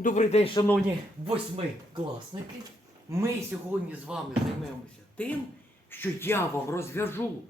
Добрий день, шановні восьмикласники. Ми сьогодні з вами займемося тим, що я вам розв'яжу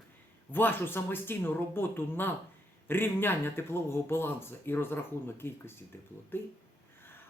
вашу самостійну роботу на рівняння теплового балансу і розрахунок кількості теплоти.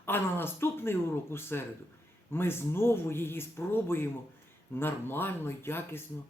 А на наступний урок у середу ми знову її спробуємо нормально, якісно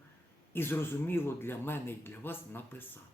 і зрозуміло для мене і для вас написати.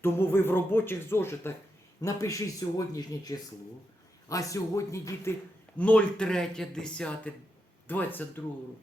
Тому ви в робочих зошитах напишіть сьогоднішнє число. А сьогодні діти 03.10.22 року.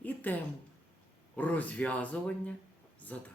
І тему розв'язування задач.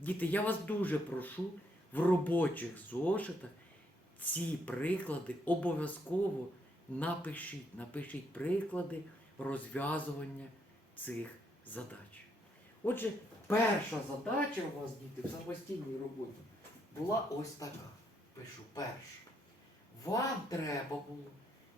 Діти, я вас дуже прошу в робочих зошитах ці приклади обов'язково напишіть. Напишіть приклади розв'язування цих задач. Отже, перша задача у вас, діти, в самостійній роботі була ось така. Пишу перша. Вам треба було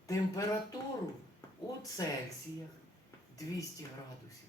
температуру у Цельсіях 200 градусів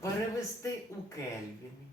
перевести у Кельвіни.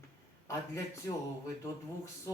А для цього ви до 200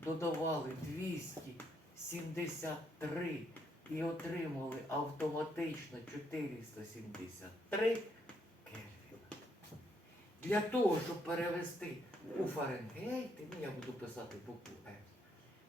додавали 273 і отримали автоматично 473 Кельвіна. Для того, щоб перевести у Фаренгейти, ну я буду писати букву F,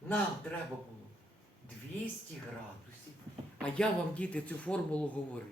нам треба було 200 градусів. А я вам, діти, цю формулу говорю.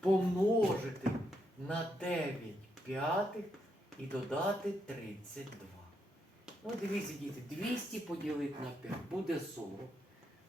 Помножити на 9 п'ятих і додати 32. Ну, дивіться, діти, 200 поділити на 5 буде 40.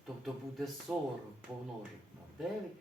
Тобто буде 40 помножити на 9,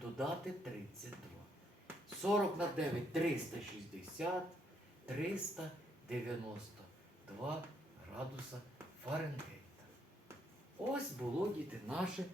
додати 32. 40 на 9 360, 392 градуса Фаренгейта. Ось було, діти, наше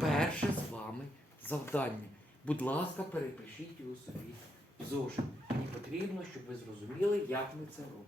перше з вами завдання. Будь ласка, перепишіть його собі в зошит. Мені потрібно, щоб ви зрозуміли, як ми це робимо.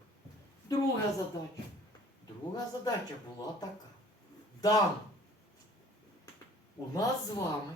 Друга задача. Друга задача була така. Дан. У нас з вами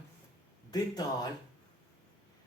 деталь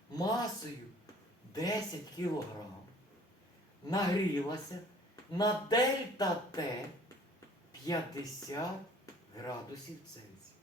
масою 10 кг нагрілася на дельта Т 50 градусів Цельсія.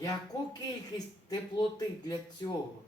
Яку кількість теплоти для цього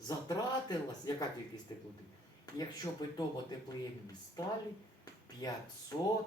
затратилась, яка кількість теплоти? Якщо питомо теплоємність сталі 500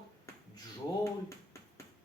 джоуль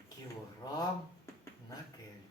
кілограм на Кельвін.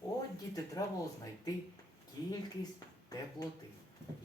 От, діти, треба було знайти кількість теплоти.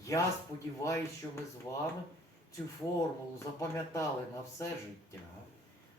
Я сподіваюся, що ми з вами цю формулу запам'ятали на все життя.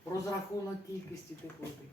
Розрахунок кількості теплоти.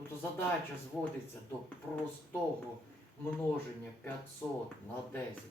Тобто задача зводиться до простого множення 500 на 10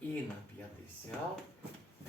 і на 50.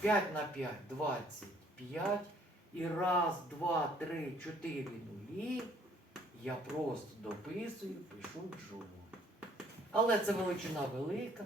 5 на 5 25. І раз, два, три, чотири нулі. Я просто дописую, пишу джоуль. Але це величина велика.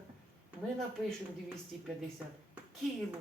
Ми напишемо 250 кіло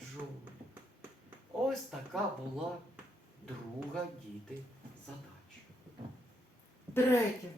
джоуль. Ось така була друга діти задача. Третє.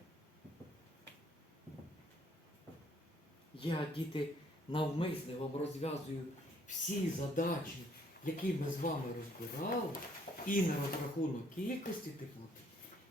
Я, діти, навмисне вам розв'язую всі задачі, які ми з вами розбирали, і на розрахунок кількості теплоти,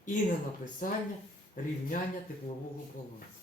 і на написання рівняння теплового балансу.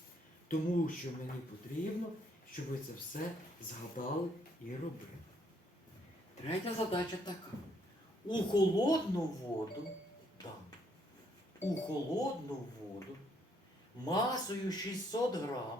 Тому що мені потрібно, щоб ви це все згадали і робили. Третя задача така. У холодну воду. У холодну воду масою 600 грам.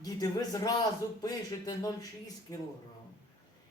Діти, ви зразу пишете 0,6 кілограм.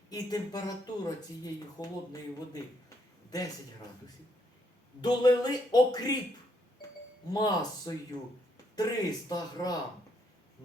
І температура цієї холодної води 10 градусів. Долили окріп масою 300 грам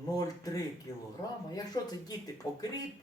0,3 кілограма. Якщо це діти окріп,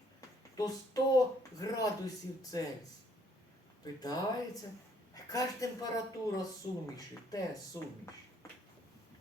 то 100 градусів Цельсія. Питається, яка ж температура суміші? Те суміші.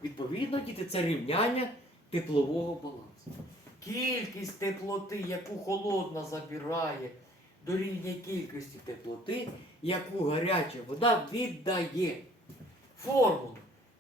Відповідно, діти, це рівняння теплового балансу. Кількість теплоти, яку холодна забирає, дорівнює кількості теплоти, яку гаряча вода віддає. Формула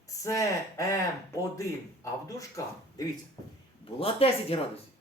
СМ1, а в дужках, дивіться, була 10 градусів.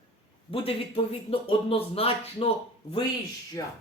Буде відповідно однозначно вища.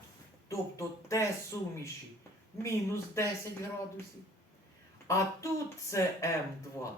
Тобто Т суміші мінус 10 градусів. А тут це М2.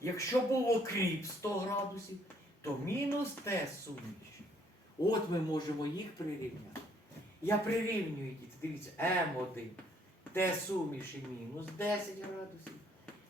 Якщо було кріп 100 градусів, то мінус Т суміші. От ми можемо їх прирівняти. Я прирівнюю діти, дивіться, М1, Т суміші мінус 10 градусів,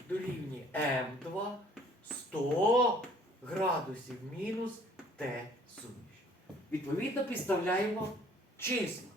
дорівнює М2 100 градусів мінус Т суміші. Відповідно, підставляємо числа.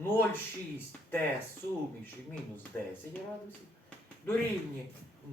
0,6 Т суміші мінус 10 градусів дорівнює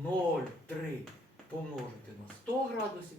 0,3 помножити на 100 градусів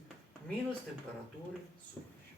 мінус температури суміші.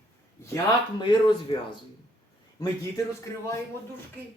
Як ми розв'язуємо? Ми діти розкриваємо дужки.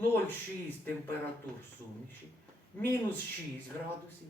0,6 температур суміші, мінус 6 градусів,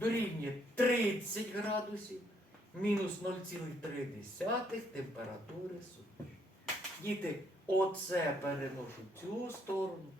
дорівнює 30 градусів, мінус 0,3 температури суміші. Діти, оце переношу в цю сторону,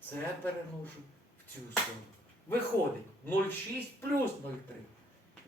це переношу в цю сторону. Виходить 0,6 плюс 0,3.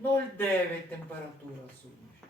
0,9 температура суміші.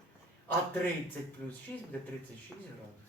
А 30 плюс 6 буде 36 градусів.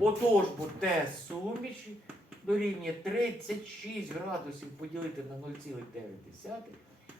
Отож, бо Т суміші дорівнює 36 градусів поділити на 0,9,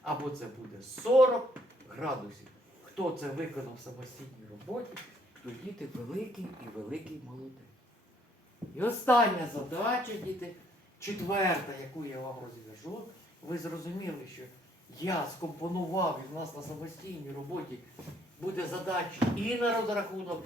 або це буде 40 градусів. Хто це виконав в самостійній роботі, то діти великий і великий молодець. І остання задача, діти, четверта, яку я вам розв'яжу, ви зрозуміли, що я скомпонував і в нас на самостійній роботі буде задача і на розрахунок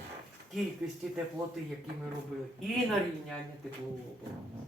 кількості теплоти, які ми робили, і на рівняння теплового балансу.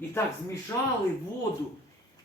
І так змішали воду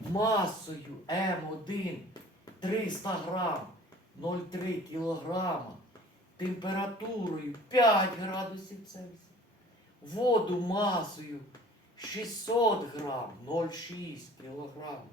масою М1 300 грам 0,3 кілограма, температурою 5 градусів Цельсія, воду масою 600 грам 0,6 кілограма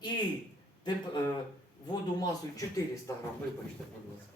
і темп- е, воду масою 400 грам, вибачте, будь ласка.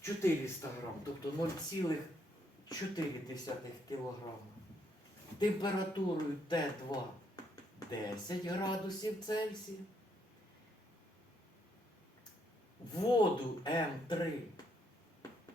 400 грам, тобто 0,4 кілограма. Температурою Т2 10 градусів Цельсія. Воду М3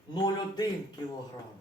0,1 кілограм.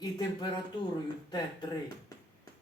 І температурою Т3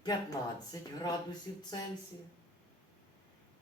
15 градусів Цельсія.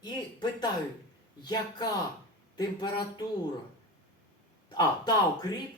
І питають, яка температура а, та окріп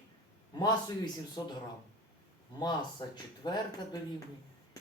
масою 800 грам. Маса четверта дорівнює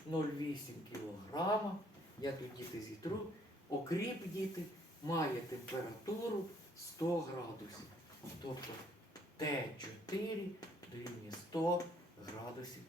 0,8 кілограма. Я тут діти зітру. Окріп діти має температуру 100 градусів. Тобто Т4 дорівнює 100 градусів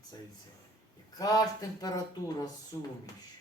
Цельсія. Яка ж температура суміші?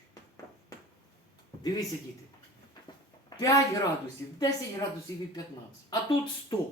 Дивіться, діти. 5 градусів, 10 градусів і 15. А тут 100.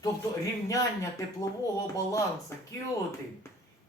Тобто рівняння теплового балансу Q1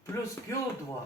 плюс Q2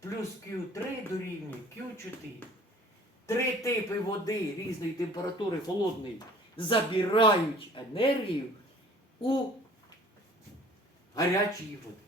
плюс Q3 дорівнює Q4. Три типи води різної температури холодної забирають енергію у гарячої води.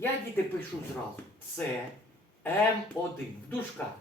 Я діти пишу зразу. Це М1 в дужках.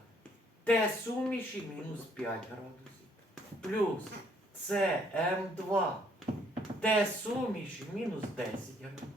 Т суміші мінус 5 градусів. Плюс це М2. Т суміші мінус 10 градусів.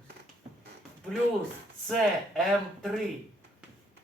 Плюс це М3.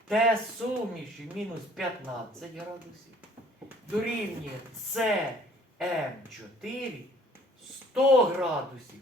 Т суміші мінус 15 градусів. Дорівнює це М4 100 градусів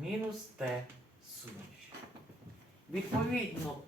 мінус Т суміші. Відповідно,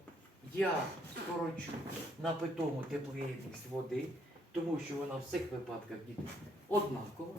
я скорочу на питому теплоємність води, тому що вона в всіх випадках діти однакова.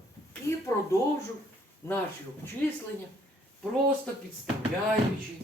І продовжу наші обчислення, просто підставляючи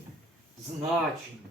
значення.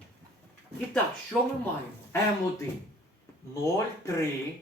І так, що ми маємо? М1 0,3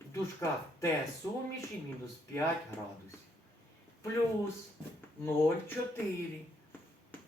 в дужках Т суміші мінус 5 градусів. Плюс 0,4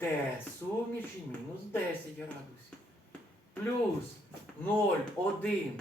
Т суміші мінус 10 градусів. Плюс 0,1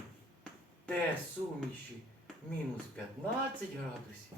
Т суміші мінус 15 градусів.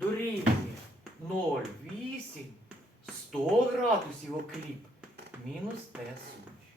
Дорівнює 0,8 100 градусів окріп мінус Т суміші.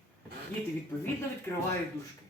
Діти відповідно відкривають дужки.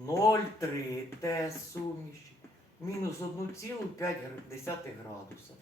0,3 Т суміші мінус 1,5 градуса.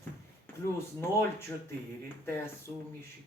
Плюс 0,4 Т суміші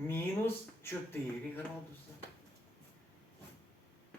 мінус 4 градуса.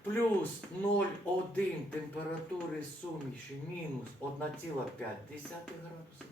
Плюс 0,1 температури суміші мінус 1,5 градуса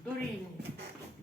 дорівнює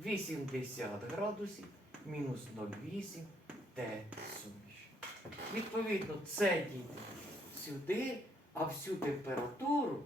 80 градусів мінус 0,8 Т суміші. Відповідно, це діти сюди, а всю температуру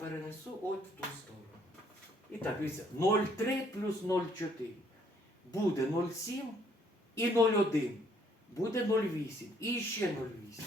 перенесу от в ту сторону. І так, дивіться, 0,3 плюс 0,4 буде 0,7 і 0,1 буде 0,8 і ще 0,8.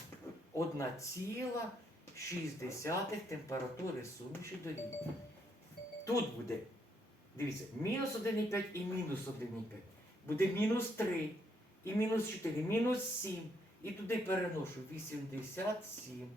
1,6 температури суміші дорівнює. Тут буде, дивіться, мінус 1,5 і мінус 1,5. Буде мінус 3 і мінус 4, мінус 7. І туди переношу 87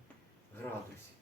градусів.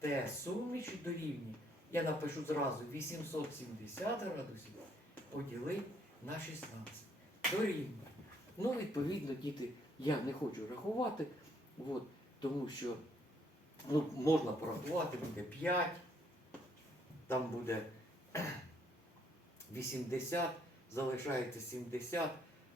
Т суміші дорівнює. Я напишу зразу 870 градусів поділити на 16. Дорівнює. Ну, відповідно, діти, я не хочу рахувати, от, тому що ну, можна порахувати, буде 5, там буде 80, залишається 70,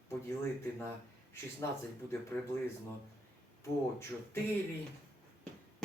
поділити на 16 буде приблизно по 4.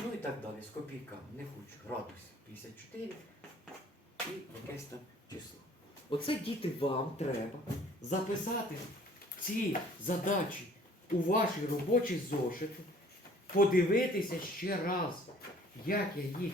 Ну і так далі, з копійками, не хочу, градусів 54 і якесь там число. Оце діти вам треба записати ці задачі у ваші робочі зошити, подивитися ще раз, як я їх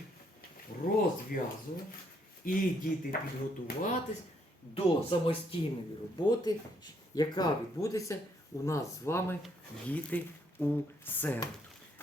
розв'язую, і діти підготуватись до самостійної роботи, яка відбудеться у нас з вами діти у середу.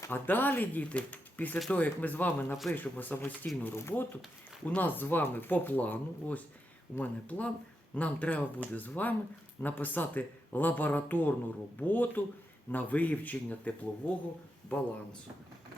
А далі, діти, після того, як ми з вами напишемо самостійну роботу, у нас з вами по плану, ось у мене план, нам треба буде з вами написати лабораторну роботу на вивчення теплового балансу.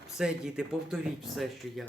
Все, діти, повторіть все, що я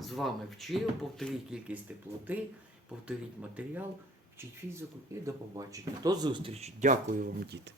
з вами вчив, повторіть кількість теплоти, повторіть матеріал, вчіть фізику і до побачення. До зустрічі. Дякую вам, діти.